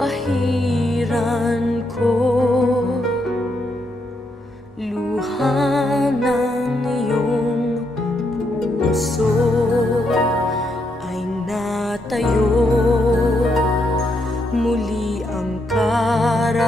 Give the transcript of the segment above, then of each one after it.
pahiran ko. Luha ng iyong puso Ay natayo. Muli ang karangalan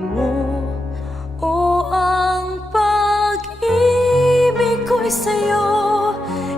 mo. O ang pag-ibig ko'y sa'yo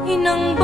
Inang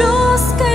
що.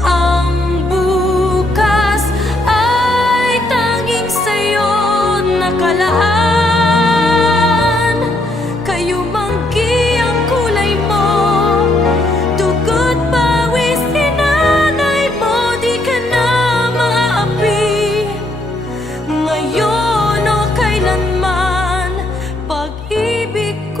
baby